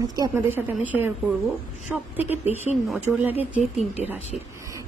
আজকে আপনাদের সাথে আমি শেয়ার করব। সব থেকে বেশি নজর লাগে যে তিনটে রাশির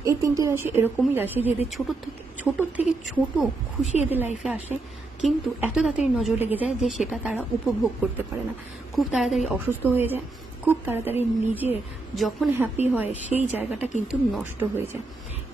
এই তিনটে রাশি এরকমই রাশি যেদের ছোট থেকে ছোট থেকে ছোট খুশি এদের লাইফে আসে, কিন্তু এত তাড়াতাড়ি নজর লেগে যায় যে সেটা তারা উপভোগ করতে পারে না। খুব তাড়াতাড়ি অসুস্থ হয়ে যায়, খুব তাড়াতাড়ি নিজের যখন হ্যাপি হয়, সেই জায়গাটা কিন্তু নষ্ট হয়ে যায়।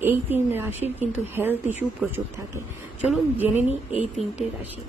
এই তিন রাশির কিন্তু হেলথ ইস্যু প্রচুর থাকে। চলুন জেনে নিই এই তিনটে রাশি।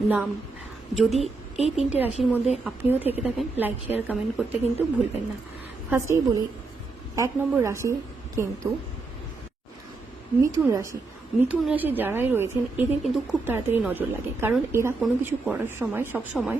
নাম, যদি এই তিনটে রাশির মধ্যে আপনিও থেকে থাকেন লাইক শেয়ার কমেন্ট করতে কিন্তু ভুলবেন না। ফার্স্টেই বলি, এক নম্বর রাশি কিন্তু মিথুন রাশি। মিথুন রাশি যারাই রয়েছেন, এদের কিন্তু খুব তাড়াতাড়ি নজর লাগে। কারণ এরা কোনো কিছু করার সময়, সব সময়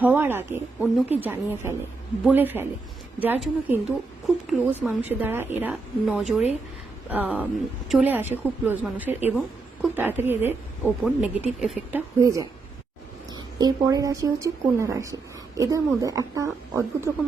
হওয়ার আগে অন্যকে জানিয়ে ফেলে, বলে ফেলে। যার জন্য কিন্তু খুব ক্লোজ মানুষের দ্বারা এরা নজরে চলে আসে খুব ক্লোজ মানুষের এবং খুব তাড়াতাড়ি এদের ওপর নেগেটিভ এফেক্টটা হয়ে যায়। এরপরের রাশি হচ্ছে কন্যা রাশি। এদের মধ্যে একটা অদ্ভুত রকম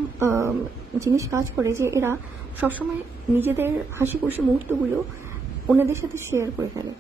জিনিস কাজ করে যে এরা সবসময় নিজেদের হাসি খুশি মুহূর্তগুলো অন্যদের সাথে শেয়ার করে ফেলে।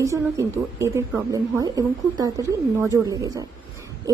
এই জন্য কিন্তু এদের প্রবলেম হয় এবং খুব তাড়াতাড়ি নজর লেগে যায়।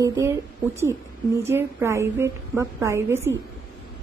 এদের উচিত নিজের প্রাইভেট বা প্রাইভেসি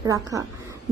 রাখা।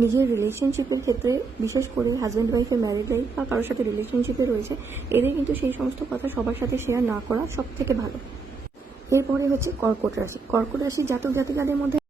নিজের রিলেশনশিপের ক্ষেত্রে, বিশেষ করে হাজব্যান্ড ওয়াইফের ম্যারেজ লাইফ বা কারোর সাথে রিলেশনশিপে রয়েছে, এদের কিন্তু সেই সমস্ত কথা সবার সাথে শেয়ার না করা সব থেকে ভালো। এরপরে হচ্ছে কর্কট রাশি। কর্কট রাশি জাতক জাতিকাদের মধ্যে